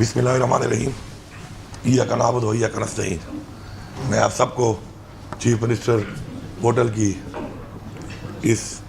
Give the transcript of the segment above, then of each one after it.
بسم اللہ الرحمن الرحیم۔ یا کا ہو یا کا میں آپ سب کو چیف منسٹر پورٹل کی اس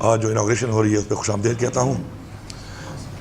آج جو انوگریشن ہو رہی ہے اس پہ خوش آمدید کہتا ہوں۔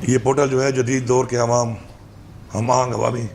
یہ پورٹل جو ہے جدید دور کے عوام، ہم آہنگ عوامی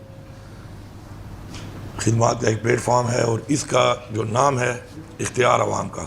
خدمات کا ایک پلیٹ فارم ہے اور اس کا جو نام ہے اختیار عوام کا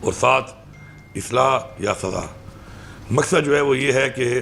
اور ساتھ اصلاح یا سزا۔ مقصد جو ہے وہ یہ ہے کہ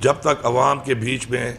جب تک عوام کے بیچ میں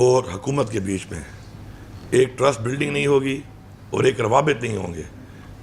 اور حکومت کے بیچ میں ایک ٹرسٹ بلڈنگ نہیں ہوگی اور ایک روابط نہیں ہوں گے،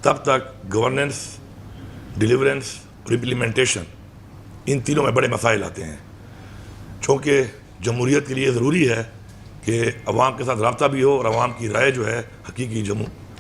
تب تک گورننس ڈیلیورنس اور امپلیمنٹیشن ان تینوں میں بڑے مسائل آتے ہیں۔ چونکہ جمہوریت کے لیے ضروری ہے کہ عوام کے ساتھ رابطہ بھی ہو اور عوام کی رائے جو ہے حقیقی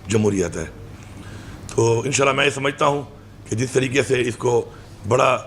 جمہوریت ہے۔ تو انشاءاللہ میں یہ سمجھتا ہوں کہ جس طریقے سے اس کو بڑا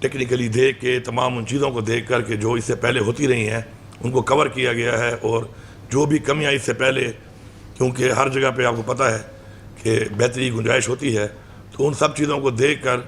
ٹیکنیکلی دیکھ کے تمام ان چیزوں کو دیکھ کر کے جو اس سے پہلے ہوتی رہی ہیں ان کو کور کیا گیا ہے اور جو بھی کمیاں اس سے پہلے، کیونکہ ہر جگہ پہ آپ کو پتہ ہے کہ بہتری گنجائش ہوتی ہے، تو ان سب چیزوں کو دیکھ کر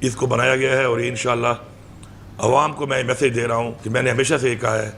اس کو بنایا گیا ہے اور یہ انشاءاللہ عوام کو میں میسیج دے رہا ہوں کہ میں نے ہمیشہ سے یہ کہا ہے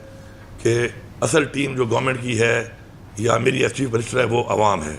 کہ اصل ٹیم جو گورنمنٹ کی ہے یا میری ایس چیف منسٹر ہے وہ عوام ہے۔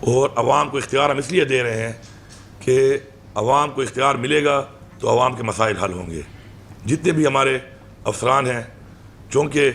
اور عوام کو اختیار ہم اس لیے دے رہے ہیں کہ عوام کو اختیار ملے گا تو عوام کے مسائل حل ہوں گے۔ جتنے بھی ہمارے افسران ہیں چونکہ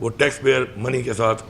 وہ ٹیکس پیئر منی کے ساتھ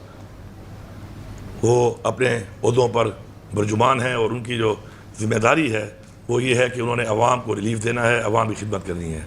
وہ اپنے عہدوں پر برجمان ہیں اور ان کی جو ذمہ داری ہے وہ یہ ہے کہ انہوں نے عوام کو ریلیف دینا ہے، عوام کی خدمت کرنی ہے۔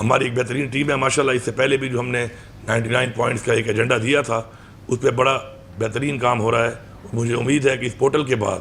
ہماری ایک بہترین ٹیم ہے، ماشاءاللہ، اس سے پہلے بھی جو ہم نے نائنٹی نائن پوائنٹس کا ایک ایجنڈا دیا تھا، اس پہ بڑا بہترین کام ہو رہا ہے۔ مجھے امید ہے کہ اس پورٹل کے بعد،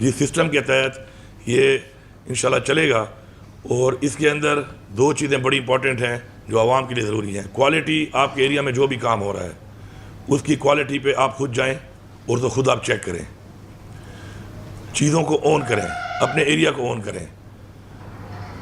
جس سسٹم کے تحت یہ انشاءاللہ چلے گا اور اس کے اندر دو چیزیں بڑی امپورٹنٹ ہیں۔ جو عوام کے لیے ضروری ہیں۔ کوالٹی آپ کے ایریا میں جو بھی کام ہو رہا ہے، اس کی کوالٹی پہ آپ خود جائیں اور تو خود آپ چیک کریں۔ چیزوں کو اون کریں، اپنے ایریا کو اون کریں۔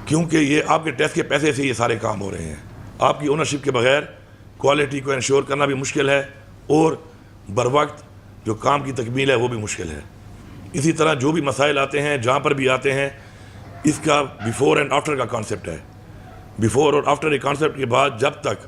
کیونکہ یہ آپ کے ٹیسٹ کے پیسے سے یہ سارے کام ہو رہے ہیں۔ آپ کی اونرشپ کے بغیر کوالٹی کو انشور کرنا بھی مشکل ہے اور بر وقت جو کام کی تکمیل ہے وہ بھی مشکل ہے۔ اسی طرح جو بھی مسائل آتے ہیں، جہاں پر بھی آتے ہیں، اس کا بیفور اینڈ آفٹر کا کانسیپٹ ہے۔ بیفور اور آفٹر ایک کانسیپٹ کے بعد جب تک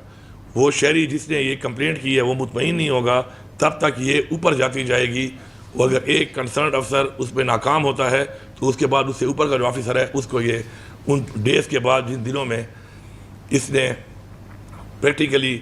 وہ شہری جس نے یہ کمپلینٹ کی ہے وہ مطمئن نہیں ہوگا، تب تک یہ اوپر جاتی جائے گی۔ اور اگر ایک کنسرنڈ افسر اس پہ ناکام ہوتا ہے، تو اس کے بعد اس سے اوپر کا جو آفیسر ہے، اس کو یہ ان ڈیز کے بعد، جن دنوں میں اس نے پریکٹیکلی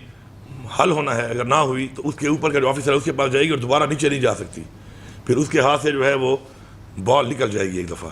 حل ہونا ہے، اگر نہ ہوئی، تو اس کے اوپر کا جو آفیسر ہے، اس کے پاس جائے گی اور دوبارہ نیچے نہیں جا سکتی۔ پھر اس کے ہاتھ سے جو ہے وہ بال نکل جائے گی ایک دفعہ۔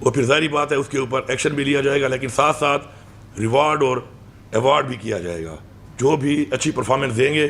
اور پھر ظاہری بات ہے، اس کے اوپر ایکشن بھی لیا جائے گا، لیکن ساتھ ساتھ ریوارڈ اور ایوارڈ بھی کیا جائے گا۔ جو بھی اچھی پرفارمنس دیں گے،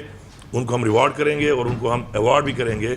ان کو ہم ریوارڈ کریں گے اور ان کو ہم ایوارڈ بھی کریں گے۔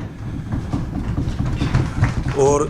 اور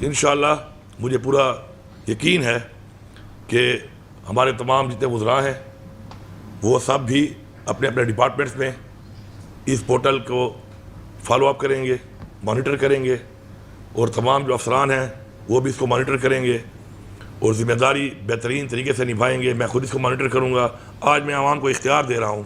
انشاءاللہ مجھے پورا یقین ہے کہ ہمارے تمام جتنے وزراء ہیں، وہ سب بھی اپنے اپنے ڈپارٹمنٹس میں اس پورٹل کو فالو اپ کریں گے مانیٹر کریں گے اور تمام جو افسران ہیں، وہ بھی اس کو مانیٹر کریں گے۔ اور ذمہ داری بہترین طریقے سے نبھائیں گے، میں خود اس کو مانیٹر کروں گا۔ آج میں عوام کو اختیار دے رہا ہوں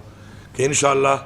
کہ انشاءاللہ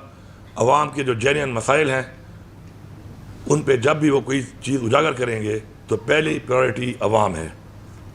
عوام کے جو جینین مسائل ہیں، ان پہ جب بھی وہ کوئی چیز اجاگر کریں گے تو پہلی پرائرٹی عوام ہے۔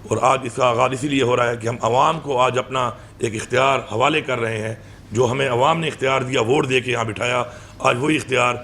اور آج اس کا آغاز اسی لیے ہو رہا ہے کہ ہم عوام کو آج اپنا ایک اختیار حوالے کر رہے ہیں، جو ہمیں عوام نے اختیار دیا، ووٹ دے کے یہاں بٹھایا۔ آج وہی اختیار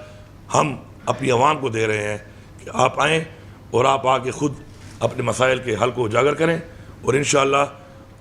ہم اپنی عوام کو دے رہے ہیں کہ آپ آئیں اور آپ آ کے خود اپنے مسائل کے حل کو اجاگر کریں۔ اور انشاءاللہ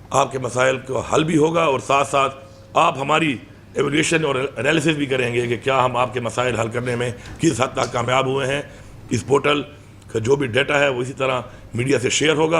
آپ کے مسائل کا حل بھی ہوگا اور ساتھ ساتھ آپ ہماری ایولیوشن اور انالیسس بھی کریں گے کہ کیا ہم آپ کے مسائل حل کرنے میں کس حد تک کامیاب ہوئے ہیں۔ اس پورٹل کا جو بھی ڈیٹا ہے وہ اسی طرح میڈیا سے شیئر ہوگا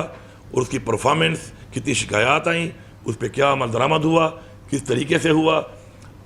اور اس کی پرفارمنس کتنی شکایات آئیں، اس پہ کیا عمل درآمد ہوا، کس طریقے سے ہوا،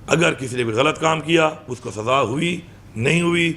اگر کسی نے کوئی غلط کام کیا، اس کو سزا ہوئی، نہیں ہوئی۔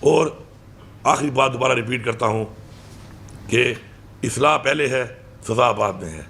اور آخری بات دوبارہ ریپیٹ کرتا ہوں کہ اصلاح پہلے ہے سزا بعد میں ہے۔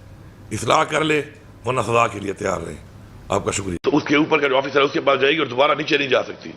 اصلاح کر لے، ورنہ سزا کے لیے تیار رہیں۔ آپ کا شکریہ۔ تو اس کے اوپر کا جو آفیسر ہے، اس کے پاس جائے گی اور دوبارہ نیچے نہیں جا سکتی۔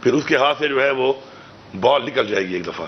پھر اس کے ہاتھ سے جو ہے وہ بال نکل جائے گی ایک دفعہ۔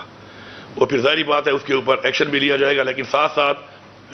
اور پھر ظاہری بات ہے، اس کے اوپر ایکشن بھی لیا جائے گا، لیکن ساتھ ساتھ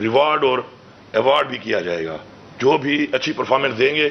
ریوارڈ اور ایوارڈ بھی کیا جائے گا۔ جو بھی اچھی پرفارمنس دیں گے،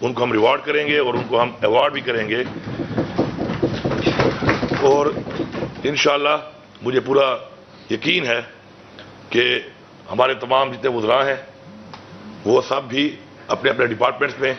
ان کو ہم ریوارڈ کریں گے اور ان کو ہم ایوارڈ بھی کریں گے۔ اور انشاءاللہ مجھے پورا یقین ہے کہ ہمارے تمام جتنے وزراء ہیں، وہ سب بھی اپنے اپنے ڈپارٹمنٹس میں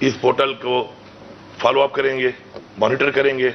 اس پورٹل کو فالو اپ کریں گے مانیٹر کریں گے،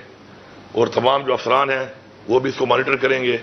اور تمام جو افسران ہیں، وہ بھی اس کو مانیٹر کریں گے،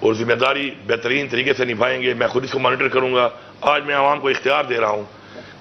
اور ذمہ داری بہترین طریقے سے نبھائیں گے۔ میں خود اس کو مانیٹر کروں گا۔ آج میں عوام کو اختیار دے رہا ہوں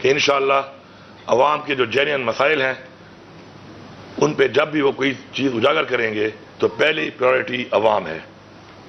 کہ انشاءاللہ عوام کے جو جینین مسائل ہیں، ان پہ جب بھی وہ کوئی چیز اجاگر کریں گے، تو پہلی پرائرٹی عوام ہے۔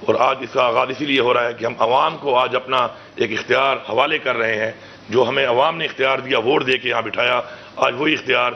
اور آج اس کا آغاز اسی لیے ہو رہا ہے کہ ہم عوام کو آج اپنا ایک اختیار حوالے کر رہے ہیں، جو ہمیں عوام نے اختیار دیا، ووٹ دے کے یہاں بٹھایا۔ آج وہی اختیار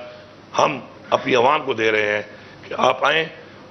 ہم اپنی عوام کو دے رہے ہیں کہ آپ آئیں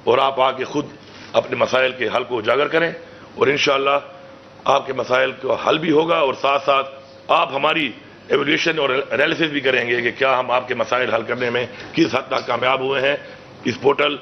اور آپ آ کے خود اپنے مسائل کے حل کو اجاگر کریں اور انشاءاللہ آپ کے مسائل کا حل بھی ہوگا اور ساتھ ساتھ آپ ہماری ایولیوشن اور انالیسس بھی کریں گے کہ کیا ہم آپ کے مسائل حل کرنے میں کس حد تک کامیاب ہوئے ہیں۔ اس پورٹل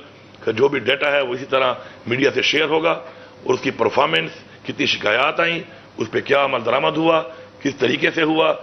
کا جو بھی ڈیٹا ہے وہ اسی طرح میڈیا سے شیئر ہوگا۔ اور اس کی پرفارمنس کتنی شکایات آئیں اس پہ کیا عمل درآمد ہوا کس طریقے سے ہوا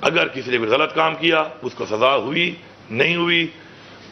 اگر کسی نے کوئی غلط کام کیا اس کو سزا ہوئی نہیں ہوئی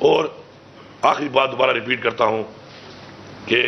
اور آخری بات دوبارہ ریپیٹ کرتا ہوں کہ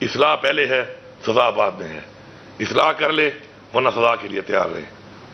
اصلاح پہلے ہے سزا بعد میں ہے اصلاح کر لے ورنہ سزا کے لیے تیار رہے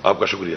آپ کا شکریہ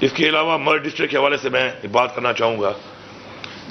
اس کے علاوہ مر ڈسٹرکٹ کے حوالے سے میں بات کرنا چاہوں گا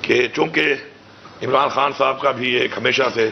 کہ چونکہ عمران خان صاحب کا بھی ایک ہمیشہ سے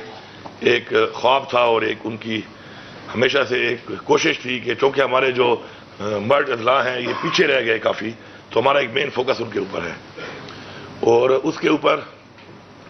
ایک خواب تھا اور ایک ان کی ہمیشہ سے ایک کوشش تھی کہ چونکہ ہمارے جو مرد اضلاع ہیں، یہ پیچھے رہ گئے کافی، تو ہمارا ایک مین فوکس ان کے اوپر ہے۔ اور اس کے اوپر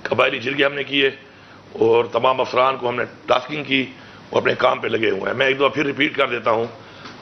قبائلی جرگے ہم نے کیے اور تمام افسران کو ہم نے ٹاسکنگ کی اور اپنے کام پہ لگے ہوئے ہیں۔ میں ایک دو پھر ریپیٹ کر دیتا ہوں،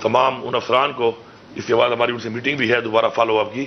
تمام ان افسران کو اس کے بعد ہماری ان سے میٹنگ بھی ہے، دوبارہ فالو اپ کی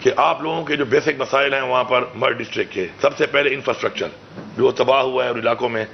کہ آپ لوگوں کے جو بیسک مسائل ہیں وہاں پر مر ڈسٹرکٹ کے سب سے پہلے انفراسٹرکچر جو تباہ ہوا ہے اور علاقوں میں،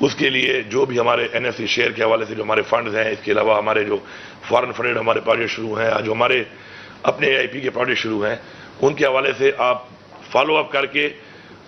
اس کے لیے جو بھی ہمارے این ایس سی شیئر کے حوالے سے جو ہمارے فنڈز ہیں، اس کے علاوہ ہمارے جو فارن فنڈ ہمارے پروجیکٹ شروع ہیں، جو ہمارے اپنے اے آئی پی کے پروجیکٹ شروع ہیں، ان کے حوالے سے آپ فالو اپ کر کے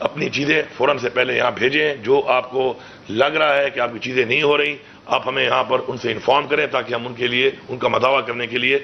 اپنی چیزیں فوراً سے پہلے یہاں بھیجیں، جو آپ کو لگ رہا ہے کہ آپ کی چیزیں نہیں ہو رہی آپ ہمیں یہاں پر ان سے انفارم کریں تاکہ ہم ان کے لیے، ان کا مداوع کرنے کے لیے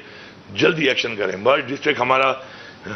جلدی ایکشن کریں۔ مرج ڈسٹرکٹ ہمارا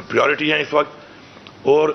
پریورٹی ہے اس وقت اور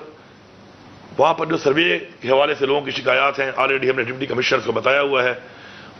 وہاں پر جو سروے کے حوالے سے لوگوں کی شکایات ہیں آلریڈی ہم نے ڈپٹی کمشنر کو بتایا ہوا ہے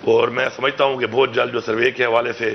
اور میں سمجھتا ہوں کہ بہت جلد جو سروے کے حوالے سے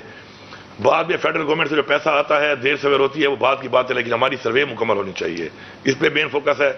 بعد میں فیڈرل گورنمنٹ سے جو پیسہ آتا ہے، دیر سویر ہوتی ہے، وہ بات کی بات ہے، لیکن ہماری سروے مکمل ہونی چاہیے۔ اس پہ مین فوکس ہے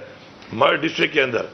مر ڈسٹرکٹ کے اندر۔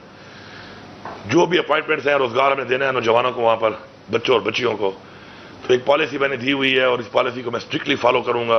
جو بھی اپائنٹمنٹس ہیں، روزگار ہمیں دینا ہے، نوجوانوں کو وہاں پر بچوں اور بچیوں کو۔ تو ایک پالیسی میں نے دی ہوئی ہے اور اس پالیسی کو میں اسٹرکٹلی فالو کروں گا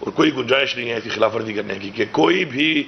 اور کوئی گنجائش نہیں ہے اس کی خلاف ورزی کرنے کی کہ کوئی بھی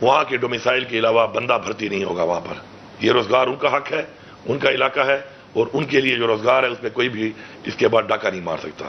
وہاں کے ڈومیسائل کے علاوہ بندہ بھرتی نہیں ہوگا وہاں پر۔ یہ روزگار ان کا حق ہے، ان کا علاقہ ہے اور ان کے لیے جو روزگار ہے اس میں کوئی بھی اس کے بعد ڈاکہ نہیں مار سکتا۔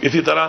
اسی طرح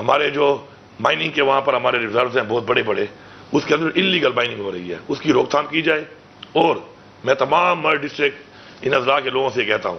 ہمارے جو مائننگ کے وہاں پر ہمارے ریزروز ہیں بہت بڑے بڑے، اس کے اندر انلیگل مائننگ ہو رہی ہے۔ اس کی روک تھام کی جائے اور میں تمام مر ڈسٹرکٹ ان اضلاع کے لوگوں سے کہتا ہوں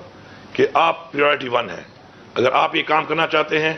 کہ آپ پریورٹی ون ہیں۔ اگر آپ یہ کام کرنا چاہتے ہیں،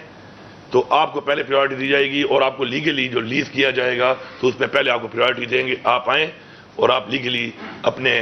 تو آپ کو پہلے پریورٹی دی جائے گی اور آپ کو لیگلی جو لیز کیا جائے گا، تو اس میں پہلے آپ کو پریورٹی دیں گے۔ آپ آئیں اور آپ لیگلی اپنے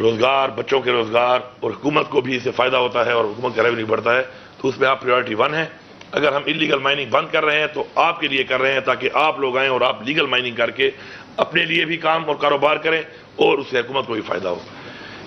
روزگار، بچوں کے روزگار اور حکومت کو بھی اس سے فائدہ ہوتا ہے اور حکومت کا ریونیو بڑھتا ہے، تو اس میں آپ پریورٹی ون ہیں۔ اگر ہم انلیگل مائننگ بند کر رہے ہیں، تو آپ کے لیے کر رہے ہیں تاکہ آپ لوگ آئیں اور آپ لیگل مائننگ کر کے اپنے لیے بھی کام اور کاروبار کریں اور اس سے حکومت کو بھی فائدہ ہو۔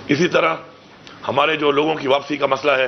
اسی طرح ہمارے جو لوگوں کی واپسی کا مسئلہ ہے،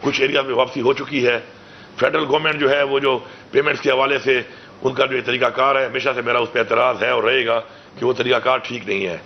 کچھ ایریا میں واپسی ہو چکی ہے۔ فیڈرل گورنمنٹ جو ہے، وہ جو پیمنٹس کے حوالے سے ان کا جو یہ طریقہ کار ہے، ہمیشہ سے میرا اس پہ اعتراض ہے اور رہے گا کہ وہ طریقہ کار ٹھیک نہیں ہے۔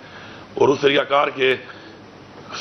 اور اس طریقہ کار کے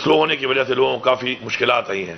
سلو ہونے کی وجہ سے لوگوں کو کافی مشکلات آئی ہیں۔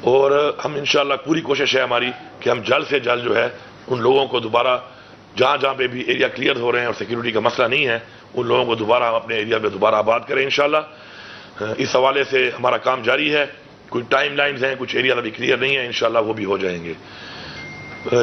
اور ہم انشاءاللہ پوری کوشش ہے ہماری کہ ہم جلد سے جلد جو ہے ان لوگوں کو دوبارہ جہاں جہاں پہ بھی ایریا کلیئر ہو رہے ہیں اور سیکیورٹی کا مسئلہ نہیں ہے، ان لوگوں کو دوبارہ ہم اپنے ایریا میں دوبارہ آباد کریں انشاءاللہ۔ اس حوالے سے ہمارا کام جاری ہے۔ کچھ ٹائم لائنز ہیں، کچھ ایریا ابھی کلیئر نہیں ہے انشاءاللہ وہ بھی ہو جائیں گے۔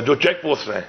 جو چیک پوسٹ ہیں،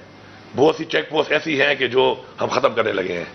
بہت سی چیک پوسٹ ایسی ہیں کہ جو ہم ختم کرنے لگے ہیں۔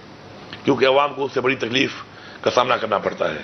کیونکہ عوام کو اس سے بڑی تکلیف کا سامنا کرنا پڑتا ہے۔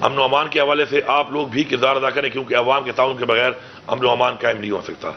امن و امان کے حوالے سے آپ لوگ بھی کردار ادا کریں، کیونکہ عوام کے تعاون کے بغیر امن و امان قائم نہیں ہو سکتا۔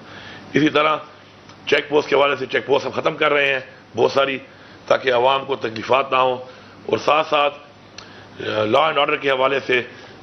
اسی طرح چیک پوسٹ کے حوالے سے چیک پوسٹ ہم ختم کر رہے ہیں۔ بہت ساری تاکہ عوام کو تکلیفات نہ ہوں۔ اور ساتھ ساتھ لا اینڈ آرڈر کے حوالے سے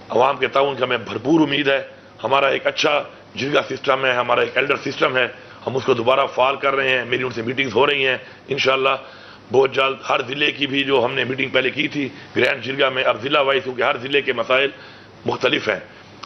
عوام کے تعاون کی ہمیں بھرپور امید ہے۔ ہمارا ایک اچھا جرگا سسٹم ہے، ہمارا ایک ایلڈر سسٹم ہے۔ ہم اس کو دوبارہ فعال کر رہے ہیں۔ میری ان سے میٹنگز ہو رہی ہیں۔ انشاءاللہ بہت جلد ہر ضلع کی بھی جو ہم نے میٹنگ پہلے کی تھی، گرینڈ جرگا میں اب ضلع وائز کیونکہ ہر ضلع کے مسائل مختلف ہیں۔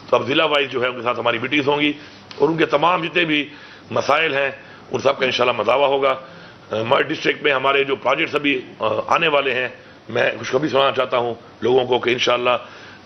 تو اب ضلع وائز جو ہے ان کے ساتھ ہماری میٹنگز ہوں گی۔ اور ان کے تمام جتنے بھی مسائل ہیں، ان سب کا انشاءاللہ مداوع ہوگا۔ ہمارے ڈسٹرکٹ میں ہمارے جو پروجیکٹس ابھی آنے والے ہیں میں خوشخبری سنانا چاہتا ہوں لوگوں کو کہ انشاءاللہ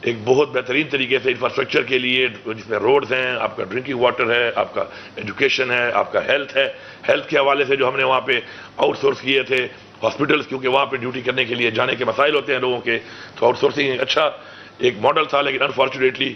ایک بہت بہترین طریقے سے انفراسٹرکچر کے لیے جس میں روڈز ہیں، آپ کا ڈرنکنگ واٹر ہے، آپ کا ایجوکیشن ہے، آپ کا ہیلتھ ہے۔ ہیلتھ کے حوالے سے جو ہم نے وہاں پہ آؤٹ سورس کیے تھے ہاسپٹلس کیونکہ وہاں پہ ڈیوٹی کرنے کے لیے جانے کے مسائل ہوتے ہیں لوگوں کے۔ تو آؤٹ سورسنگ ایک اچھا ایک ماڈل تھا، لیکن انفارچونیٹلی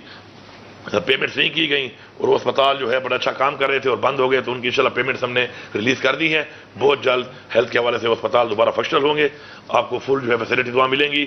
اچھا، پیمنٹس نہیں کی گئیں اور وہ اسپتال جو ہے بڑا اچھا کام کر رہے تھے اور بند ہو گئے تو ان کی انشاءاللہ پیمنٹس ہم نے ریلیز کر دی ہیں۔ بہت جلد ہیلتھ کے حوالے سے وہ اسپتال دوبارہ فنکشنل ہوں گے۔ آپ کو فل جو ہے فیسلٹی وہاں ملیں گی۔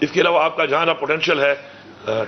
اس کے علاوہ آپ کا جہاں جہاں پوٹینشیل ہے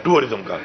ٹورزم کا۔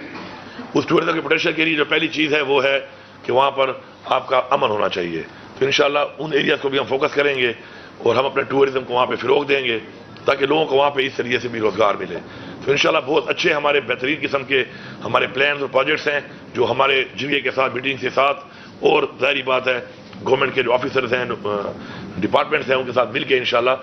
اس ٹورزم کے پوٹینشیل کے لیے جو پہلی چیز ہے وہ ہے کہ وہاں پر آپ کا امن ہونا چاہیے۔ تو انشاءاللہ ان ایریاز کو بھی ہم فوکس کریں گے اور ہم اپنے ٹورزم کو وہاں پہ فروغ دیں گے تاکہ لوگوں کو وہاں پہ اس طریقے سے بھی روزگار ملے۔ تو انشاءاللہ بہت اچھے ہمارے بہترین قسم کے ہمارے پلانز اور پروجیکٹس ہیں جو ہمارے جنگے کے ساتھ میٹنگ کے ساتھ اور ظاہری بات ہے گورنمنٹ کے جو آفیسرز ہیں ڈپارٹمنٹس ہیں، ان کے ساتھ مل کے انشاءاللہ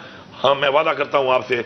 ہاں میں وعدہ کرتا ہوں آپ سے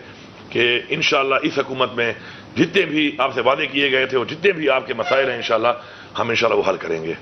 کہ انشاءاللہ اس حکومت میں جتنے بھی آپ سے وعدے کیے گئے تھے اور جتنے بھی آپ کے مسائل ہیں انشاءاللہ ہم انشاءاللہ وہ حل کریں گے۔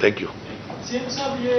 تھینک یو سی ایم صاحب، یہ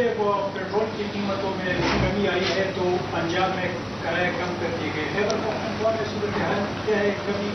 پیٹرول کی قیمتوں میں کمی آئی ہے تو پنجاب میں کرایہ کم کر دیے گئے خیبر پختونخوا میں صورت حال کیا ہے، کمی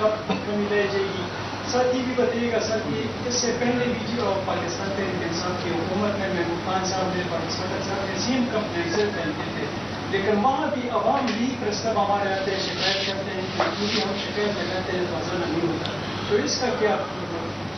کب کمی لے جائے گی۔ سر یہ بھی بتائیے گا سر کہ اس سے پہلے بھی جو پاکستان تحریک انصاف کی حکومت میں محمود خان صاحب نے، پاکستان صاحب نے سیم کمپلیکسر پہنتے تھے۔ لیکن وہاں بھی عوام بھی پرستب ہمارے آتے ہیں، شکایت کرتے ہیں کیونکہ ہم شکایت لگاتے ہیں تو افضل نہیں ہوتا۔ تو اس کا کیا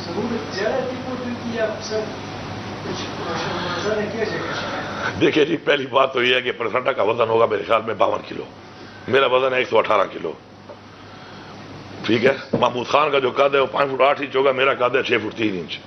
ضرورت؟ زیادہ تھی کو کی یا سر؟ دیکھیے جی پہلی بات تو یہ ہے کہ پرسنٹا کا وزن ہوگا میرے خیال میں باون کلو۔ میرا وزن ہے ایک سو اٹھارہ کلو۔ ٹھیک ہے؟ محمود خان کا جو قد ہے وہ پانچ فٹ آٹھ انچ ہوگا، میرا قد ہے چھ فٹ تین انچ۔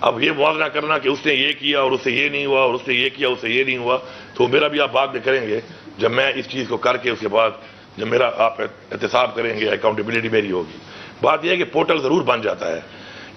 اب یہ موازنہ کرنا کہ اس نے یہ کیا اور اس سے یہ نہیں ہوا اور اس نے یہ کیا، اس سے یہ نہیں ہوا۔ تو میرا بھی آپ بعد میں کریں گے۔ جب میں اس چیز کو کر کے اس کے بعد جب میرا آپ احتساب کریں گے اکاؤنٹیبلٹی میری ہوگی۔ بات یہ ہے کہ پورٹل ضرور بن جاتا ہے۔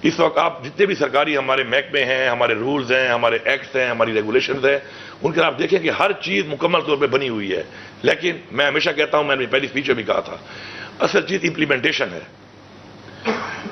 اس وقت آپ جتنے بھی سرکاری ہمارے محکمے ہیں، ہمارے رولز ہیں، ہمارے ایکٹس ہیں، ہماری ریگولیشنز ہیں، ان کے آپ دیکھیں کہ ہر چیز مکمل طور پہ بنی ہوئی ہے۔ لیکن میں ہمیشہ کہتا ہوں، میں نے پہلی اسپیچ میں بھی کہا تھا، اصل چیز امپلیمنٹیشن ہے۔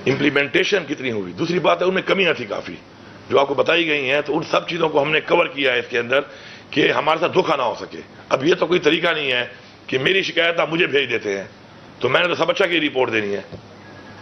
امپلیمنٹیشن کتنی ہوئی دوسری بات ہے، ان میں کمیاں تھی کافی۔ جو آپ کو بتائی گئی ہیں، تو ان سب چیزوں کو ہم نے کور کیا ہے اس کے اندر کہ ہمارے ساتھ دھوکہ نہ ہو سکے۔ اب یہ تو کوئی طریقہ نہیں ہے کہ میری شکایت آپ مجھے بھیج دیتے ہیں۔ تو میں نے تو سب اچھا کی رپورٹ دینی ہے۔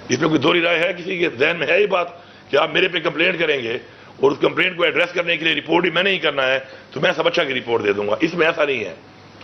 اس میں کوئی دوری رائے ہے کسی کے ذہن میں ہے یہ بات کہ آپ میرے پہ کمپلینٹ کریں گے اور اس کمپلینٹ کو ایڈریس کرنے کے لیے رپورٹ بھی میں نہیں کرنا ہے تو میں سب اچھا کی رپورٹ دے دوں گا۔ اس میں ایسا نہیں ہے۔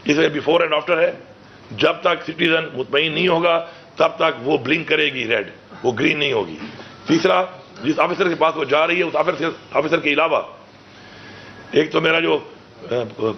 اس میں بیفور اینڈ آفٹر ہے۔ جب تک سٹیزن مطمئن نہیں ہوگا، تب تک وہ بلنک کرے گی ریڈ وہ گرین نہیں ہوگی۔ تیسرا، جس آفیسر کے پاس وہ جا رہی ہے، اس آفیسر آفیسر کے علاوہ، ایک تو میرا جو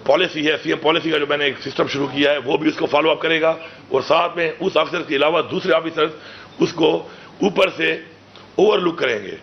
پالیسی ہے سی ایم پالیسی کا جو میں نے ایک سسٹم شروع کیا ہے، وہ بھی اس کو فالو اپ کرے گا۔ اور ساتھ میں اس آفیسر کے علاوہ دوسرے آفیسر اس کو اوپر سے اوور لک کریں گے۔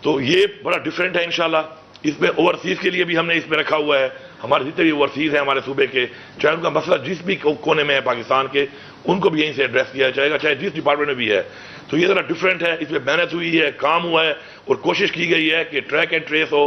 تو یہ بڑا ڈفرینٹ ہے انشاءاللہ۔ اس میں اوورسیز کے لیے بھی ہم نے اس میں رکھا ہوا ہے۔ ہمارے جتنے بھی اوورسیز ہیں، ہمارے صوبے کے، چاہے ان کا مسئلہ جس بھی کونے میں ہے پاکستان کے، ان کو بھی یہیں سے ایڈریس کیا جائے گا، چاہے جس ڈپارٹمنٹ میں بھی ہے۔ تو یہ ذرا ڈفرینٹ ہے۔ اس میں محنت ہوئی ہے، کام ہوا ہے اور کوشش کی گئی ہے کہ ٹریک اینڈ ٹریس ہو۔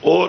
اور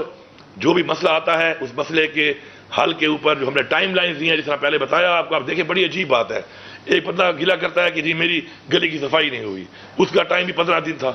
جو بھی مسئلہ آتا ہے، اس مسئلے کے حل کے اوپر جو ہم نے ٹائم لائنز دی ہیں، جس طرح پہلے بتایا آپ کو، آپ دیکھیں، بڑی عجیب بات ہے۔ ایک بندہ گلا کرتا ہے کہ جی میری گلی کی صفائی نہیں ہوئی۔ اس کا ٹائم بھی پندرہ دن تھا۔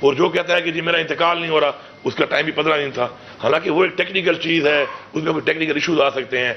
اور جو کہتا ہے کہ جی میرا انتقال نہیں ہو رہا، اس کا ٹائم بھی پندرہ دن تھا۔ حالانکہ وہ ایک ٹیکنیکل چیز ہے، اس میں کوئی ٹیکنیکل ایشوز آ سکتے ہیں۔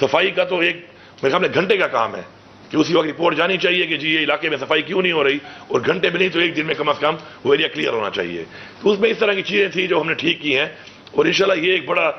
صفائی کا تو ایک میرے خیال میں گھنٹے کا کام ہے کہ اسی وقت رپورٹ جانی چاہیے کہ جی یہ علاقے میں صفائی کیوں نہیں ہو رہی؟ اور گھنٹے میں نہیں تو ایک دن میں کم از کم وہ ایریا کلیئر ہونا چاہیے۔ تو اس میں اس طرح کی چیزیں تھیں جو ہم نے ٹھیک کی ہیں۔ اور انشاءاللہ یہ ایک بڑا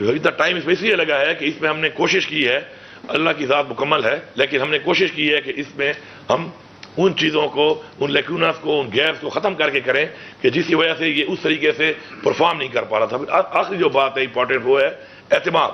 اتنا ٹائم اس میں اس لیے لگا ہے کہ اس میں ہم نے کوشش کی ہے اللہ کی ذات مکمل ہے، لیکن ہم نے کوشش کی ہے کہ اس میں ہم ان چیزوں کو، ان لیکونس کو، ان گیپس کو ختم کر کے کریں کہ جس کی وجہ سے یہ اس طریقے سے پرفارم نہیں کر پا رہا تھا۔ آخری جو بات ہے امپورٹنٹ وہ ہے، اعتماد۔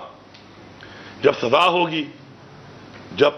جب سزا ہوگی، جب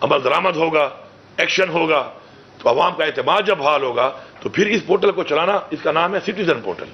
عمل درآمد ہوگا ایکشن ہوگا، تو عوام کا اعتماد جب حال ہوگا، تو پھر اس پورٹل کو چلانا، اس کا نام ہے سٹیزن پورٹل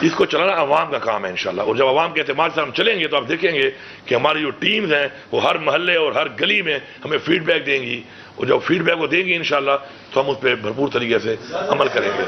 اس کو چلانا عوام کا کام ہے انشاءاللہ۔ اور جب عوام کے اعتماد سے ہم چلیں گے تو آپ دیکھیں گے کہ ہماری جو ٹیمز ہیں وہ ہر محلے اور ہر گلی میں ہمیں فیڈ بیک دیں گی۔ اور جب فیڈ بیک وہ دیں گی انشاءاللہ تو ہم اس پہ بھرپور طریقے سے عمل کریں گے۔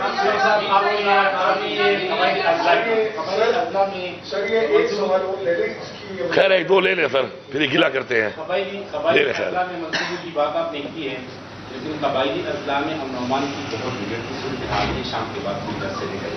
خیر ایک دو لے لیں سر پھر یہ گلا کرتے ہیں۔ قبائلی لے لیں خیر۔ لیکن قبائلی اضلاع میں امن و امان کی بہت بگڑتی صورتحال ہے شام کے بعد پوری طرح سے لے کر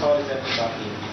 سوال کی بات نہیں کی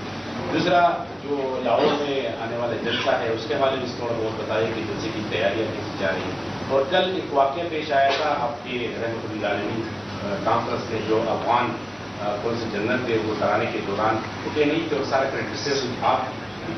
دوسرا، جو لاہور میں آنے والا جلسہ ہے، اس کے حوالے میں تھوڑا بہت بتائیے کہ جلسے کی تیاریاں کیسی جا رہی ہیں۔ اور کل ایک واقعہ پیش آیا تھا، آپ کے رحمت اللہ عالمین کانفرنس میں جو افغان پولیس جنرل تھے، وہ کرانے کے دوران وہ کہ نہیں کہ سارا کریٹیسز آپ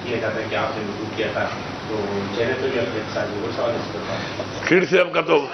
کیا جاتا ہے، کہ آپ نے رجوع کیا تھا۔ تو چہرے تو بھی اپنے ساتھ وہ سوال اس سے اب کا تو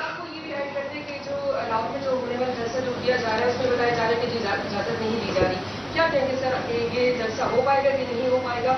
جو میں جو ہونے والا جلسہ جو کیا جا رہا ہے، اس میں بتایا جا رہا ہے کہ اجازت نہیں دی جا رہی۔ کیا کہیں گے سر کہ یہ جلسہ ہو پائے گا کہ نہیں ہو پائے گا؟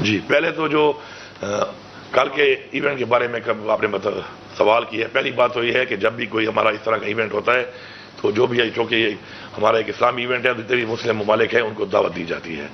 جی پہلے تو جو کل کے ایونٹ کے بارے میں کب آپ نے سوال کیا ہے۔ پہلی بات تو یہ ہے کہ جب بھی کوئی ہمارا اس طرح کا ایونٹ ہوتا ہے، تو جو بھی ہے، چونکہ ہمارا ایک اسلامی ایونٹ ہے، جتنے بھی مسلم ممالک ہیں، ان کو دعوت دی جاتی ہے۔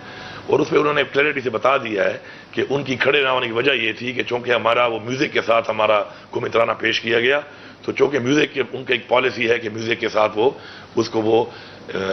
اور اس پہ انہوں نے کلیئرٹی سے بتا دیا ہے کہ ان کی کھڑے نہ ہونے کی وجہ یہ تھی کہ چونکہ ہمارا وہ میوزک کے ساتھ ہمارا کو مترانہ پیش کیا گیا، تو چونکہ میوزک کے ان کا ایک پالیسی ہے کہ میوزک کے ساتھ وہ اس کو وہ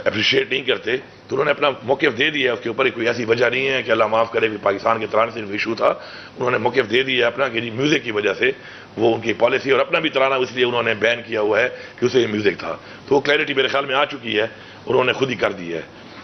اپریشیٹ نہیں کرتے، تو انہوں نے اپنا موقف دے دیا اس کے اوپر کوئی ایسی وجہ نہیں ہے کہ اللہ معاف کرے کہ پاکستان کے ترانے سے ایشو تھا، انہوں نے موقف دے دیا ہے اپنا کہ جی میوزک کی وجہ سے وہ ان کی پالیسی اور اپنا بھی ترانہ، اس لیے انہوں نے بین کیا ہوا ہے کہ اسے یہ میوزک تھا۔ تو وہ کلیئرٹی میرے خیال میں آ چکی ہے انہوں نے خود ہی کر دی ہے۔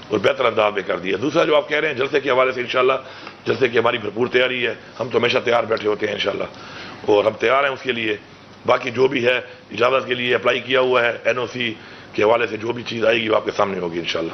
اور بہتر انداز میں کر دیا۔ دوسرا جو آپ کہہ رہے ہیں، جلسے کے حوالے سے انشاءاللہ، جلسے کی ہماری بھرپور تیاری ہے۔ ہم تو ہمیشہ تیار بیٹھے ہوتے ہیں انشاءاللہ۔ اور ہم تیار ہیں اس کے لیے۔ باقی جو بھی ہے، اجازت کے لیے اپلائی کیا ہوا ہے این او سی کے حوالے سے، جو بھی چیز آئے گی وہ آپ کے سامنے ہوگی انشاءاللہ۔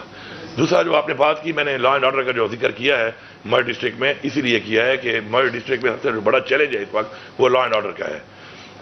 دوسرا جو آپ نے بات کی، میں نے لا اینڈ آرڈر کا جو ذکر کیا ہے مر ڈسٹرکٹ میں، اسی لیے کیا ہے کہ مر ڈسٹرکٹ میں سب سے بڑا چیلنج ہے اس وقت، وہ لا اینڈ آرڈر کا ہے۔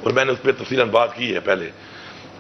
اور میں نے اس پہ تفصیل بات کی ہے پہلے۔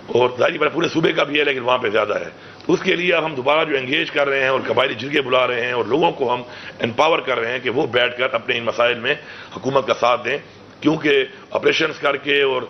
اور ظاہری بات پورے صوبے کا بھی ہے، لیکن وہاں پہ زیادہ ہے۔ اس کے لیے ہم دوبارہ جو انگیج کر رہے ہیں اور قبائلی جرگے بلا رہے ہیں اور لوگوں کو ہم امپاور کر رہے ہیں کہ وہ بیٹھ کر اپنے ان مسائل میں حکومت کا ساتھ دیں، کیونکہ آپریشنس کر کے اور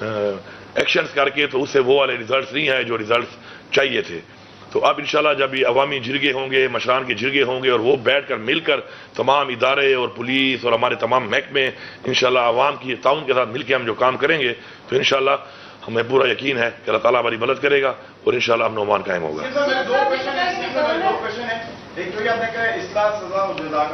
ایکشنز کر کے تو اس سے وہ والے ریزلٹس نہیں آئے جو ریزلٹس چاہیے تھے۔ تو اب انشاءاللہ جب یہ عوامی جرگے ہوں گے، مشران کے جرگے ہوں گے اور وہ بیٹھ کر مل کر تمام ادارے اور پولیس اور ہمارے تمام محکمے انشاءاللہ عوام کی تعاون کے ساتھ مل کے ہم جو کام کریں گے، تو انشاءاللہ ہمیں پورا یقین ہے کہ اللہ تعالیٰ ہماری مدد کرے گا اور انشاءاللہ ہم نعمان قائم ہوگا۔ جی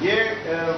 یہ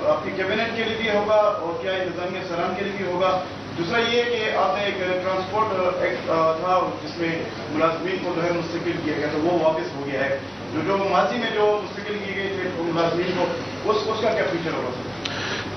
آپ کی کیبنٹ کے لیے بھی ہوگا اور کیا انتظامیہ سلام کے لیے بھی ہوگا۔ دوسرا یہ کہ آپ نے ایک ٹرانسپورٹ ایکٹ تھا جس میں ملازمین کو جو ہے مستقل کیا گیا تو وہ واپس ہو گیا ہے۔ جو ماضی میں جو مستقل کیے گئے تھے ملازمین کو، اس اس کا کیا فیوچر ہوگا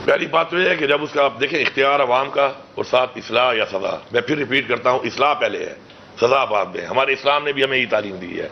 پہلی بات تو یہ ہے کہ جب اس کا آپ دیکھیں اختیار عوام کا اور ساتھ اصلاح یا سزا، میں پھر ریپیٹ کرتا ہوں، اصلاح پہلے ہے، سزا بعد میں ہمارے اسلام نے بھی ہمیں یہ تعلیم دی ہے۔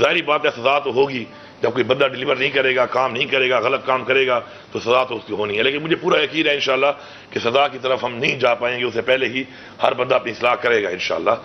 ظاہری بات ہے سزا تو ہوگی، جب کوئی بندہ ڈلیور نہیں کرے گا، کام نہیں کرے گا، غلط کام کرے گا، تو سزا تو اس کی ہونی ہے۔ لیکن مجھے پورا یقین ہے انشاءاللہ کہ سزا کی طرف ہم نہیں جا پائیں گے، اسے پہلے ہی ہر بندہ اپنی اصلاح کرے گا انشاءاللہ۔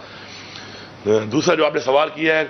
دوسرا جو آپ نے سوال کیا ہے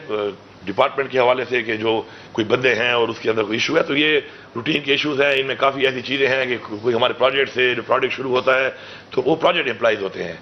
ڈپارٹمنٹ کے حوالے سے کہ جو کوئی بندے ہیں اور اس کے اندر کوئی ایشو ہے، تو یہ روٹین کے ایشوز ہیں، ان میں کافی ایسی چیزیں ہیں کہ کوئی ہمارے پروجیکٹ سے جو پروجیکٹ شروع ہوتا ہے، تو وہ پروجیکٹ امپلائیز ہوتے ہیں۔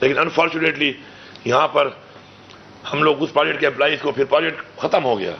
لیکن انفارچونیٹلی یہاں پر ہم لوگ اس پروجیکٹ کے امپلائیز کو پھر پروجیکٹ ختم ہو گیا۔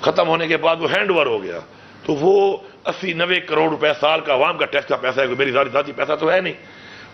ختم ہونے کے بعد وہ ہینڈ اوور ہو گیا۔ تو وہ اسی نوے کروڑ روپے سال کا عوام کا ٹیکس کا پیسہ ہے میری ذاتی ذاتی پیسہ تو ہے نہیں۔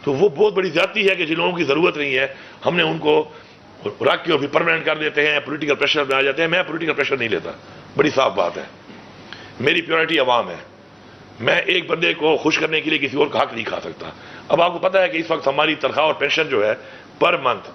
تو وہ بہت بڑی زیادتی ہے کہ جن لوگوں کی ضرورت نہیں ہے، ہم نے ان کو رکھ کے اور بھی پرماننٹ کر دیتے ہیں پولیٹیکل پریشر میں آ جاتے ہیں۔ میں پولیٹیکل پریشر نہیں لیتا۔ بڑی صاف بات ہے۔ میری پیورٹی عوام ہے۔ میں ایک بندے کو خوش کرنے کے لیے کسی اور کا حق نہیں کھا سکتا۔ اب آپ کو پتا ہے کہ اس وقت ہماری تنخواہ اور پینشن جو ہے per month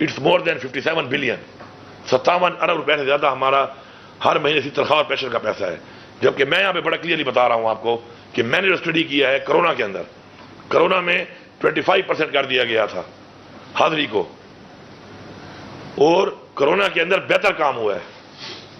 it's more than fifty seven billion ستاون ارب روپے سے زیادہ ہمارا ہر مہینے سے تنخواہ اور پینشن کا پیسہ ہے۔ جبکہ میں یہاں پہ بڑا کلیئرلی بتا رہا ہوں آپ کو کہ میں نے جو اسٹڈی کیا ہے کرونا کے اندر۔ کرونا میں ٹوینٹی فائیو پرسینٹ کر دیا گیا تھا۔ حاضری کو۔ اور کرونا کے اندر بہتر کام ہوا ہے۔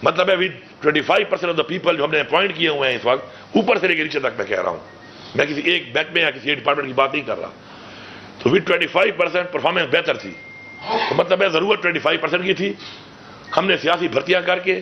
مطلب ہے twenty five percent of the people جو ہم نے اپوائنٹ کیے ہوئے ہیں اس وقت، اوپر سے لے کے نیچے تک میں کہہ رہا ہوں۔ میں کسی ایک بینک میں یا کسی ایک ڈپارٹمنٹ کی بات نہیں کر رہا۔ تو with twenty five percent performance بہتر تھی۔ تو مطلب ہے، ضرورت ٹوینٹی فائیو پرسینٹ کی تھی۔ ہم نے سیاسی بھرتیاں کر کے،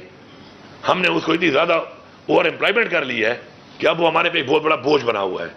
ہم نے اس کو اتنی زیادہ اوور امپلائمنٹ کر لی ہے کہ اب وہ ہمارے پہ ایک بہت بڑا بوجھ بنا ہوا ہے۔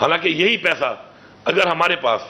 حالانکہ یہی پیسہ اگر ہمارے پاس،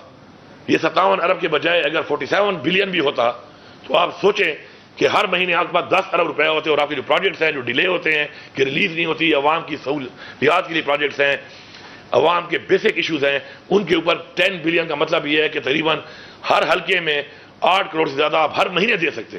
یہ ستاون ارب کے بجائے اگر فورٹی سیون بلین بھی ہوتا تو آپ سوچیں کہ ہر مہینے آپ کے پاس دس ارب روپے ہوتے ہیں اور آپ کے جو پروجیکٹس ہیں، جو ڈیلے ہوتے ہیں، کہ ریلیز نہیں ہوتی، عوام کی سہولیات کے لیے پروجیکٹس ہیں، عوام کے بیسک ایشوز ہیں، ان کے اوپر ٹین بلین کا مطلب یہ ہے کہ تقریباً ہر حلقے میں آٹھ کروڑ سے زیادہ آپ ہر مہینے دے سکتے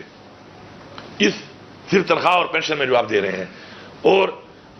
اس صرف تنخواہ اور پینشن میں جو آپ دے رہے ہیں۔ اور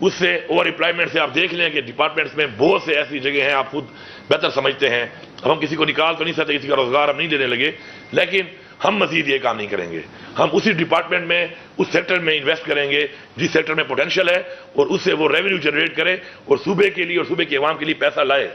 اس سے اوور امپلائمنٹ سے آپ دیکھ لیں کہ ڈپارٹمنٹس میں بہت سے ایسی جگہ ہیں، آپ خود بہتر سمجھتے ہیں۔ اب ہم کسی کو نکال تو نہیں سکتے، کسی کا روزگار ہم نہیں دینے لگے۔ لیکن ہم مزید یہ کام نہیں کریں گے۔ ہم اسی ڈپارٹمنٹ میں، اس سیکٹر میں انویسٹ کریں گے جس سیکٹر میں پوٹینشیل ہے اور اس سے وہ ریونیو جنریٹ کرے اور صوبے کے لیے اور صوبے کے عوام کے لیے پیسہ لائے۔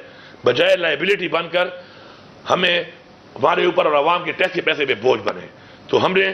بجائے لائبلٹی بن کر ہمیں ہمارے اوپر اور عوام کے ٹیکس کے پیسے پہ بوجھ بنے۔ تو ہم نے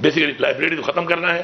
بیسیکلی لائبلٹی تو ختم کرنا ہے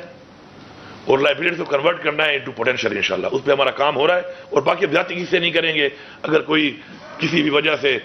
اور لائبریری کو کنورٹ کرنا ہے انٹو پوٹینشیل انشاءاللہ۔ اس پہ ہمارا کام ہو رہا ہے اور باقی اب زیادتی کسی سے نہیں کریں گے۔ اگر کوئی کسی بھی وجہ سے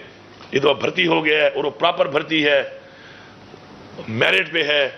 یہ تو اب بھرتی ہو گیا ہے اور وہ پراپر بھرتی ہے میرٹ پہ ہے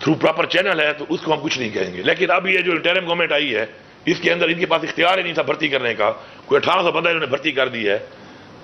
تھرو پراپر چینل ہے، تو اس کو ہم کچھ نہیں کہیں گے. لیکن اب یہ جو انٹرم گورنمنٹ آئی ہے، اس کے اندر ان کے پاس اختیار ہی نہیں تھا بھرتی کرنے کا. کوئی اٹھارہ سو بندہ انہوں نے بھرتی کر دی ہے.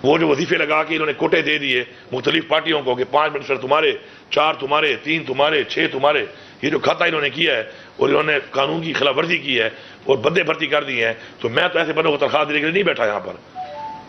وہ جو وظیفے لگا کے انہوں نے کوٹے دے دیے مختلف پارٹیوں کو کہ پانچ منسٹر تمہارے، چار تمہارے، تین تمہارے، چھ تمہارے. یہ جو کھاتا انہوں نے کیا ہے اور انہوں نے قانون کی خلاف ورزی کی ہے اور بندے بھرتی کر دیے ہیں، تو میں تو ایسے بندوں کو تنخواہ دینے کے لیے نہیں بیٹھا یہاں پر.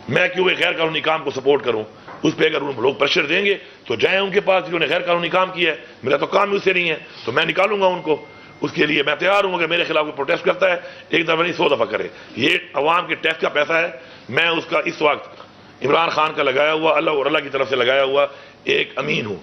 میں کیوں ایک غیر قانونی کام کو سپورٹ کروں؟ اس پہ اگر لوگ پریشر دیں گے تو جائیں ان کے پاس جنہوں نے غیر قانونی کام کیا ہے۔ میرا تو کام ہی اس سے نہیں ہے۔ تو میں نکالوں گا ان کو۔ اس کے لیے میں تیار ہوں کہ میرے خلاف کوئی پروٹیسٹ کرتا ہے۔ ایک دفعہ نہیں، سو دفعہ کرے۔ یہ عوام کے ٹیکس کا پیسہ ہے۔ میں اس کا اس وقت عمران خان کا لگایا ہوا، اللہ اور اللہ کی طرف سے لگایا ہوا ایک امین ہوں۔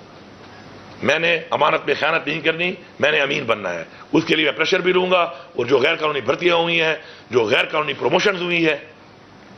میں نے امانت میں خیانت نہیں کرنی، میں نے امین بننا ہے۔ اس کے لیے میں پریشر بھی لوں گا اور جو غیر قانونی بھرتیاں ہوئی ہیں، جو غیر قانونی پروموشنز ہوئی ہیں،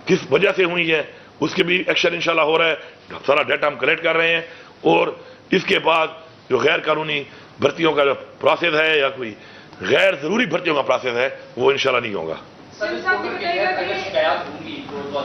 کس وجہ سے ہوئی ہیں؟ اس کے بھی ایکشن انشاءاللہ ہو رہا ہے۔ سارا ڈیٹا ہم کلیکٹ کر رہے ہیں اور اس کے بعد جو غیر قانونی بھرتیوں کا جو پروسیس ہے یا کوئی غیر ضروری بھرتیوں کا پروسیس ہے وہ انشاءاللہ نہیں ہوگا۔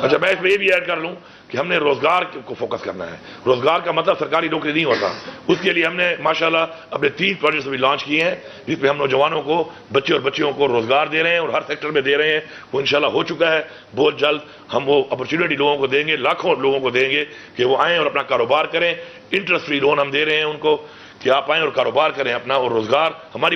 اچھا میں اس میں یہ بھی ایڈ کر لوں۔ کہ ہم نے روزگار کو فوکس کرنا ہے۔ روزگار کا مطلب سرکاری نوکری نہیں ہوتا۔ اس کے لیے ہم نے ماشاءاللہ اپنے تین پروجیکٹس بھی لانچ کیے ہیں، جس پہ ہم نوجوانوں کو، بچے اور بچیوں کو روزگار دے رہے ہیں اور ہر سیکٹر میں دے رہے ہیں۔ وہ انشاءاللہ ہو چکا ہے۔ بہت جلد ہم وہ اپرچونیٹی لوگوں کو دیں گے، لاکھوں لوگوں کو دیں گے کہ وہ آئیں اور اپنا کاروبار کریں۔ انٹرسٹ فری لون ہم دے رہے ہیں ان کو کہ آپ آئیں اور کاروبار کریں اپنا اور روزگار ہماری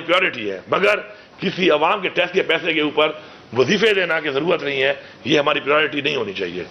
پریورٹی ہے۔ مگر کسی عوام کے ٹیکس کے پیسے کے اوپر وظیفے دینا کی ضرورت نہیں ہے یہ ہماری پریورٹی نہیں ہونی چاہیے۔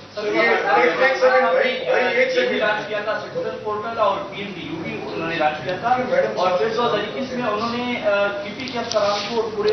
اور پی ایم ڈی یو بھی انہوں نے لانچ کیا تھا۔ اور پھر دو ہزار اکیس میں انہوں نے کی پی کے افسران کو پورے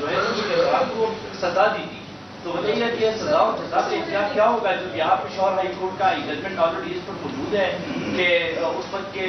جو ہے افسران کو سزا دی تھی۔ تو بتائیے کہ سزا اور سزا سے کیا کیا ہوگا؟ جو یہاں پشاور ہائی کورٹ کا ججمنٹ آلریڈی اس پر موجود ہے کہ اس وقت کے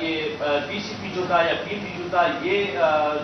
یہ پی سی پی جو تھا یا پی پی جو تھا یہ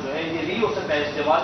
جو ہے یہ نہیں ہو سکتا ہے استعمال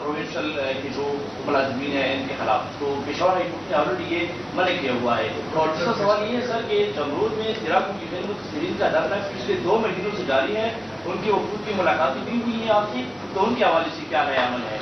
پروونشل کے جو ملازمین ہیں ان کے خلاف۔ تو پشاور ہائی کورٹ نے آلریڈی یہ منع کیا ہوا ہے۔ اور دوسرا سوال یہ ہے سر کہ جمرود میں خدمت سیریز کا ہے پچھلے دو مہینوں سے جاری ہے ان کی وقوع کی ملاقاتیں بھی ہوئی ہیں آپ کی تو ان کے حوالے سے کیا نیا عمل ہے؟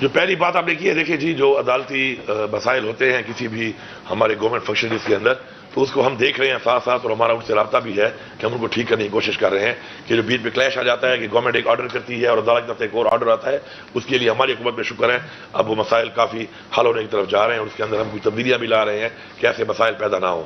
جو پہلی بات آپ نے کی ہے دیکھیں جی جو عدالتی مسائل ہوتے ہیں کسی بھی ہمارے گورنمنٹ فنکشنریز کے اندر تو اس کو ہم دیکھ رہے ہیں ساتھ ساتھ اور ہمارا ان سے رابطہ بھی ہے کہ ہم ان کو ٹھیک کرنے کی کوشش کر رہے ہیں کہ جو بیچ میں کلیش آ جاتا ہے کہ گورنمنٹ ایک آرڈر کرتی ہے اور عدالت کی طرف سے ایک اور آرڈر آتا ہے، اس کے لیے ہماری حکومت میں شکر ہے اب وہ مسائل کافی حل ہونے کی طرف جا رہے ہیں اور اس کے اندر ہم کچھ تبدیلیاں بھی لا رہے ہیں کہ ایسے مسائل پیدا نہ ہوں۔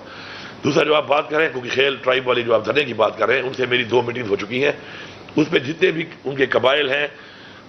دوسرا جو آپ بات کریں کیونکہ کھیل ٹرائب والی جو آپ دھرنے کی بات کر رہے ہیں، ان سے میری دو میٹنگ ہو چکی ہیں۔ اس پہ جتنے بھی ان کے قبائل ہیں،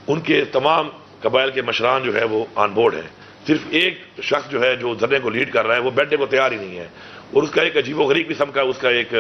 ان کے تمام قبائل کے مشران جو ہے وہ آن بورڈ ہیں۔ صرف ایک شخص جو ہے جو دھرنے کو لیڈ کر رہا ہے، وہ بیٹھنے کو تیار ہی نہیں ہے۔ اور اس کا ایک عجیب و غریب قسم کا اس کا ایک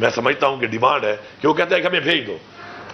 میں سمجھتا ہوں کہ ڈیمانڈ ہے کہ وہ کہتا ہے کہ ہمیں بھیج دو۔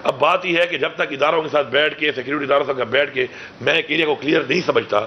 اب بات یہ ہے کہ جب تک اداروں کے ساتھ بیٹھ کے سیکورٹی اداروں کے ساتھ بیٹھ کے میں ایک ایریا کو کلیئر نہیں سمجھتا،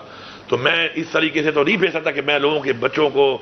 تو میں اس طریقے سے تو نہیں بھیج سکتا کہ میں لوگوں کے بچوں کو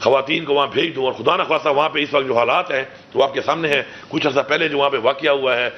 خواتین کو وہاں بھیج دوں۔ اور خدا نخواستہ وہاں پہ اس وقت جو حالات ہیں تو آپ کے سامنے ہیں۔ کچھ عرصہ پہلے جو وہاں پہ واقعہ ہوا ہے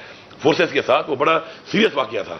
فورسز کے ساتھ، وہ بڑا سیریس واقعہ تھا۔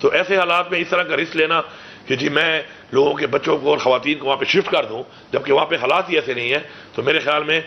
تو ایسے حالات میں اس طرح کا رسک لینا کہ جی میں لوگوں کے بچوں کو اور خواتین کو وہاں پہ شفٹ کر دوں، جبکہ وہاں پہ حالات ہی ایسے نہیں ہیں، تو میرے خیال میں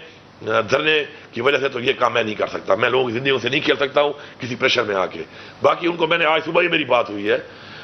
دھرنے کی وجہ سے تو یہ کام میں نہیں کر سکتا۔ میں لوگوں کی زندگیوں سے نہیں کھیل سکتا ہوں کسی پریشر میں آ کے۔ باقی ان کو میں نے آج صبح ہی میری بات ہوئی ہے،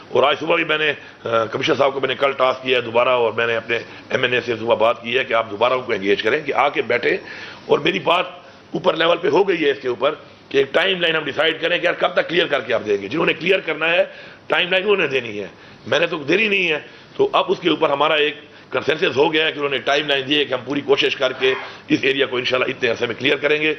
اور آج صبح بھی میں نے کمشنر صاحب کو میں نے کل ٹاسک کیا ہے دوبارہ، اور میں نے اپنے ایم این اے سے صبح بات کی ہے کہ آپ دوبارہ ان کو انگیج کریں کہ آ کے بیٹھے اور میری بات اوپر لیول پہ ہو گئی ہے اس کے اوپر کہ ایک ٹائم لائن ہم ڈیسائیڈ کریں کہ یار کب تک کلیئر کر کے آپ دیں گے۔ جنہوں نے کلیئر کرنا ہے ٹائم لائن انہوں نے دینی ہے۔ میں نے تو دینی نہیں ہے۔ تو اب اس کے اوپر ہمارا ایک کنسنسس ہو گیا ہے کہ انہوں نے ٹائم لائن دی ہے کہ ہم پوری کوشش کر کے اس ایریا کو انشاءاللہ اتنے عرصے میں کلیئر کریں گے۔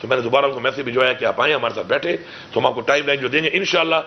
تو میں نے دوبارہ ان کو میسج بھجوایا کہ آپ آئیں، ہمارے ساتھ بیٹھے تو ہم آپ کو ٹائم لائن جو دیں گے، انشاءاللہ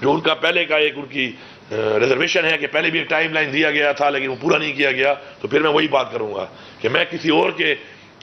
جو ان کا پہلے کا ایک ان کی ریزرویشن ہے کہ پہلے بھی ایک ٹائم لائن دیا گیا تھا لیکن وہ پورا نہیں کیا گیا۔ تو پھر میں وہی بات کروں گا کہ میں کسی اور کے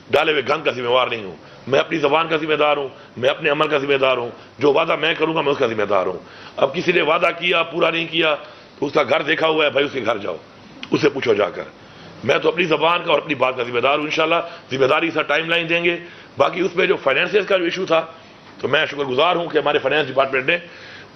ڈالے ہوئے گن کا ذمہ وار نہیں ہوں۔ میں اپنی زبان کا ذمہ دار ہوں، میں اپنے عمل کا ذمہ دار ہوں، جو وعدہ میں کروں گا میں اس کا ذمہ دار ہوں۔ اب کسی نے وعدہ کیا، پورا نہیں کیا، تو اس کا گھر دیکھا ہوا ہے، بھائی اس کے گھر جاؤ اس سے پوچھو جا کر۔ میں تو اپنی زبان کا اور اپنی بات کا ذمہ دار ہوں، انشاءاللہ ذمہ داری سا ٹائم لائن دیں گے۔ باقی اس میں جو فائنینسز کا جو ایشو تھا، تو میں شکر گزار ہوں کہ ہمارے فائنینس ڈپارٹمنٹ نے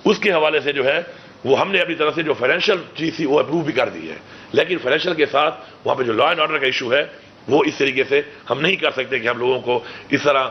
اس کے حوالے سے جو ہے، وہ ہم نے اپنی طرف سے جو فائنینشیل چیز تھی، وہ اپروو بھی کر دی ہے۔ لیکن فائنینشیل کے ساتھ وہاں پہ جو لا اینڈ آرڈر کا ایشو ہے وہ اس طریقے سے ہم نہیں کر سکتے کہ ہم لوگوں کو اس طرح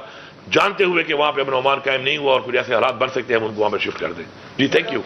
جانتے ہوئے کہ وہاں پہ امن و امان قائم نہیں ہوا اور کچھ ایسے حالات بن سکتے ہیں ہم ان کو وہاں پہ شفٹ کر دیں۔ جی تھینک یو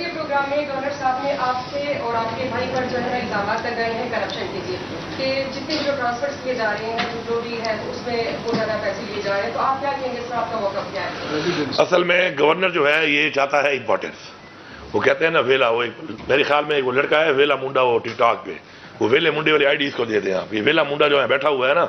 یہ پروگرام میں گورنر صاحب نے آپ سے اور آپ کے بھائی پر جو ہے الزامات لگائے ہیں کرپشن کے لیے کہ جتنے جو ٹرانسفرز کیے جا رہے ہیں جو بھی ہے اس میں بہت زیادہ پیسے لیے جا رہے ہیں۔ تو آپ کیا کہیں گے؟ اس پر آپ کا موقف کیا ہے؟ اصل میں گورنر جو ہے یہ چاہتا ہے امپورٹنس وہ کہتے ہیں نا ویلا وہ ایک میرے خیال میں ایک وہ لڑکا ہے ویلا منڈا وہ ٹک ٹاک پہ۔ وہ ویلے منڈے والی آئی ڈی اس کو دے دیں آپ۔ یہ ویلا منڈا جو ہے بیٹھا ہوا ہے نا،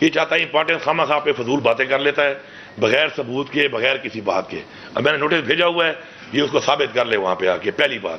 یہ چاہتا ہے امپورٹنس خامہ خواہ پہ فضول باتیں کر لیتا ہے، بغیر ثبوت کے، بغیر کسی بات کے۔ اب میں نے نوٹس بھیجا ہوا ہے، یہ اس کو ثابت کر لے وہاں پہ آ کے، پہلی بات۔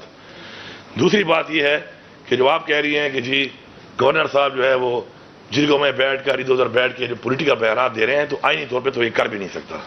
دوسری بات یہ ہے کہ جو آپ کہہ رہی ہیں کہ جی گورنر صاحب جو ہے وہ جرگوں میں بیٹھ کر، ادھر ادھر بیٹھ کے جو پولیٹیکل بیانات دے رہے ہیں، تو آئینی طور پہ تو یہ کر بھی نہیں سکتا۔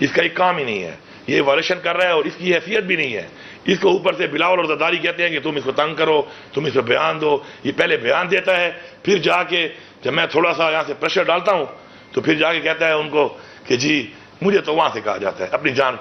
اس کا ایک کام ہی نہیں ہے۔ یہ وائلیشن کر رہا ہے اور اس کی حیثیت بھی نہیں ہے۔ اس کو اوپر سے بلاول اور زداری کہتے ہیں کہ تم اس کو تنگ کرو، تم اس کو بیان دو۔ یہ پہلے بیان دیتا ہے، پھر جا کے جب میں تھوڑا سا یہاں سے پریشر ڈالتا ہوں، تو پھر جا کے کہتا ہے ان کو کہ جی مجھے تو وہاں سے کہا جاتا ہے، اپنی جان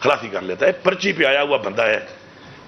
خلاصی کر لیتا ہے۔ پرچی پہ آیا ہوا بندہ ہے،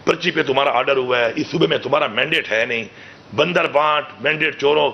پرچی پہ تمہارا آرڈر ہوا ہے۔ اس صوبے میں تمہارا مینڈیٹ ہے نہیں۔ بندر بانٹ مینڈیٹ چوروں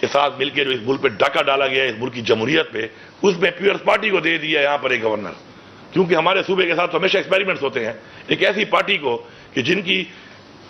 کے ساتھ مل کے جو اس ملک پہ ڈاکہ ڈالا گیا ہے، اس ملک کی جمہوریت پہ، اس میں پیورس پارٹی کو دے دیا یہاں پر ایک گورنر کیونکہ ہمارے صوبے کے ساتھ تو ہمیشہ ایکسپیریمنٹس ہوتے ہیں، ایک ایسی پارٹی کو کہ جن کی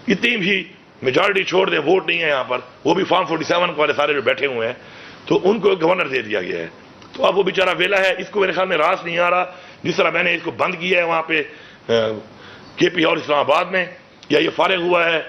اتنی بھی میجارٹی چھوڑ دیں، ووٹ نہیں ہے یہاں پر، وہ بھی فارم فورٹی سیون والے سارے جو بیٹھے ہوئے ہیں، تو ان کو گورنر دے دیا گیا ہے۔ تو اب وہ بیچارہ ویلا ہے، اس کو میرے خیال میں راس نہیں آ رہا۔ جس طرح میں نے اس کو بند کیا ہے وہاں پہ کے پی اور اسلام آباد میں، یا یہ فارغ ہوا ہے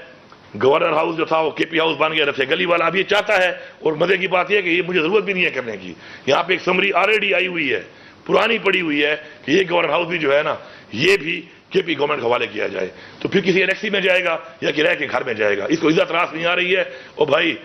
گورنر ہاؤس جو تھا وہ کے پی ہاؤس بن گیا، رفیع گلی والا۔ اب یہ چاہتا ہے اور مزے کی بات یہ ہے کہ یہ مجھے ضرورت بھی نہیں ہے کرنے کی۔ یہاں پہ ایک سمری آلریڈی آئی ہوئی ہے۔ پرانی پڑی ہوئی ہے کہ یہ گورنر ہاؤس بھی جو ہے نا، یہ بھی کے پی گورنمنٹ کے حوالے کیا جائے۔ تو پھر کسی الیکسی میں جائے گا یا کرایہ کے گھر میں جائے گا۔ اس کو عزت راس نہیں آ رہی ہے۔ اور بھائی،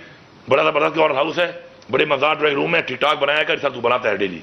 بڑا زبردست گورنر ہاؤس ہے۔ بڑے مزار ڈرائنگ روم ہے ٹک ٹاک بنایا کر سر تو بناتا ہے ڈیلی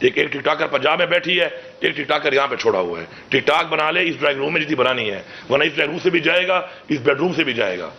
ایک ایک ٹک ٹاکر پنجاب میں بیٹھی ہے، ایک ٹک ٹاکر یہاں پہ چھوڑا ہوا ہے۔ ٹک ٹاک بنا لے، اس ڈرائنگ روم میں جتنی بنانی ہے۔ ورنہ اس ڈرائنگ روم سے بھی جائے گا، اس بیڈ روم سے بھی جائے گا۔